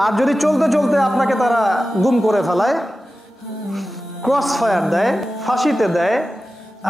আর যদি চলতে চলতে আপনাকে তারা গুম করে ফেলায় ক্রস ফায়ার দেয়, ফাঁসিতে দেয়,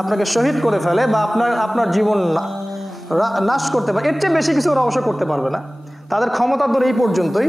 আপনাকে শহীদ করে ফেলে বা আপনার আপনার জীবন নাশ করতে পারে, এর চেয়ে বেশি কিছু ওরা অবশ্য করতে পারবে না। তাদের ক্ষমতা ধরে এই পর্যন্তই।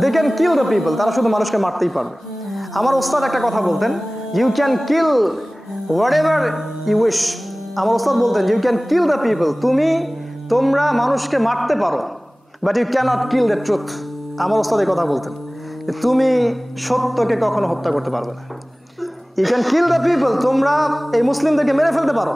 They can kill the people তারা শুধু মানুষকে মারতেই পারবে। আমার ওস্তাদ একটা কথা বলতেন you can kill whatever you wish আমার ওস্তাদ বলতেন you can kill the people তুমি, তোমরা মানুষকে মারতে পারো but you can't kill the truth আমার ওস্তাদ এই কথা বলতেন তুমি সত্যকে কখনো হত্যা করতে পারবে না। You can kill the people তোমরা এই মুসলিমদেরকে মেরে ফেলতে পারো।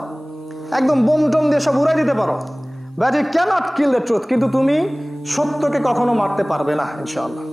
একদম বোম টোম দিয়ে সব উড়াই দিতে পারো। But you can't kill the truth কিন্তু তুমি সত্যকে কখনো মারতে পারবে না ইনশাআল্লাহ।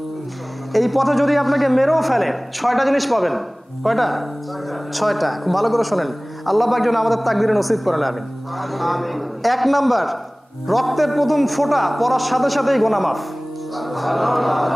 এই পথে যদি আপনাকে মেরেও ফেলে ছয়টা জিনিস পাবেন। কয়টা? ছয়টা। খুব ভালো করে শোনেন। আল্লাহ পাক যেন আমাদের তাকদিরে নসিব করেন আমি এক নাম্বার রক্তের প্রথম ফোঁটা পড়ার সাথে সাথেই গোনা মাফ।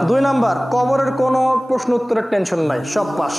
দুই নাম্বার, কবরের কোনো প্রশ্ন উত্তরের টেনশন নাই, সব পাস।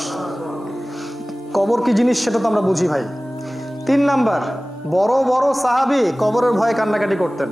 কবর কি জিনিস সেটা তো আমরা বুঝি ভাই। তিন নাম্বার, বড় বড় সাহাবি কবরের ভয়ে কান্নাকাটি করতেন।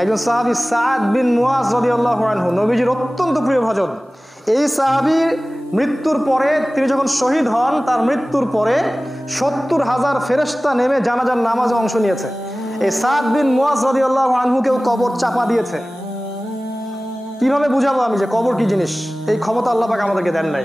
একজন সাহাবি সাদ বিন মুয়াজ রাদিয়াল্লাহু নবীজির অত্যন্ত প্রিয় ভজন। এই সাহাবি মৃত্যুর পরে তিনি যখন শহীদ হন, তার মৃত্যুর পরে সত্তর হাজার ফেরেশতা নেমে জানাজার নামাজে অংশ নিয়েছে। এই সাদ বিন মুয়াজ রাদিয়াল্লাহু আনহুকেও কবর চাপা দিয়েছে। কীভাবে বুঝাবো আমি যে কবর কি জিনিস? এই ক্ষমতা আল্লাহ পাক আমাদেরকে দেন নাই।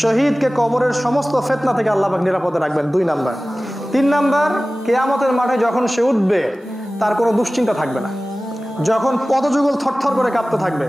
শহীদকে কবরের সমস্ত ফেতনা থেকে আল্লাহ পাক নিরাপদে রাখবেন, দুই নাম্বার। তিন নাম্বার, কেয়ামতের মাঠে যখন সে উঠবে, তার কোনো দুশ্চিন্তা থাকবে না। যখন পদযুগল থরথর করে কাঁপতে থাকবে,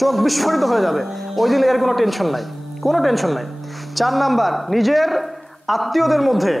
চোখ বিস্ফোরিত হয়ে যাবে, ওই দিন এর কোনো টেনশন নাই, কোনো টেনশন নাই। চার নাম্বার, নিজের আত্মীয়দের মধ্যে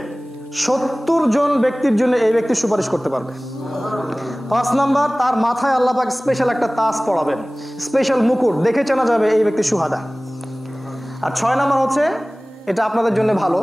সত্তর জন ব্যক্তির জন্য এই ব্যক্তি সুপারিশ করতে পারবে। পাঁচ নাম্বার, তার মাথায় আল্লাহ পাক স্পেশাল একটা তাস পড়াবেন স্পেশাল মুকুট, দেখে চেনা যাবে এই ব্যক্তি সুহাদা। আর ছয় নাম্বার হচ্ছে, এটা আপনাদের জন্য ভালো,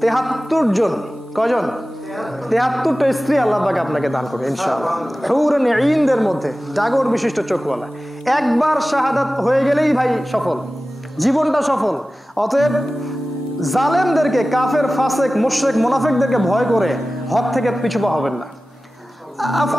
তেহাত্তর জন কজন তেহাত্তরটা স্ত্রী আল্লাহ পাক আপনাকে দান করবে, ইনশাআল্লাহ। হুরুন মধ্যে, জাগর বিশিষ্ট চোখওয়ালা। একবার শাহাদাত হয়ে গেলেই ভাই সফল, জীবনটা সফল। অতএব জালেমদেরকে, কাফের, ফাসেক, মুশরিক, মুনাফিকদেরকে ভয় করে হক থেকে পিছু পা হবেন না।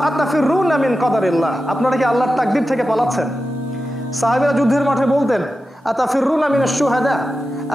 আতাফিরুন আমিন কদারিল্লাহ। আপনারা কি আল্লাহর তাকদির থেকে পালাচ্ছেন? সাহাবিরা যুদ্ধের মাঠে বলতেন, আতাফিরুন আমিন সুহাদা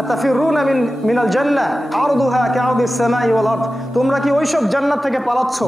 আতাফিরুন আমিন মিনাল জান্নাহ আরদুহা কাউদিস সামাই ওয়াল আরদ। তোমরা কি ওইসব জান্নাত থেকে পালাচ্ছ,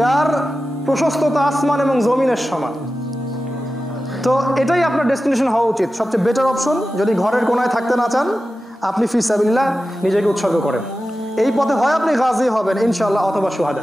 যার প্রশস্ততা আসমান এবং জমিনের সমান? তো এটাই আপনার ডেস্টিনেশন হওয়া উচিত। সবচেয়ে বেটার অপশন, যদি ঘরের কোনায় থাকতে না চান আপনি ফিসাবিল্লাহ নিজেকে উৎসর্গ করেন। এই পথে হয় আপনি গাজী হবেন ইনশাল্লাহ অথবা সুহাদা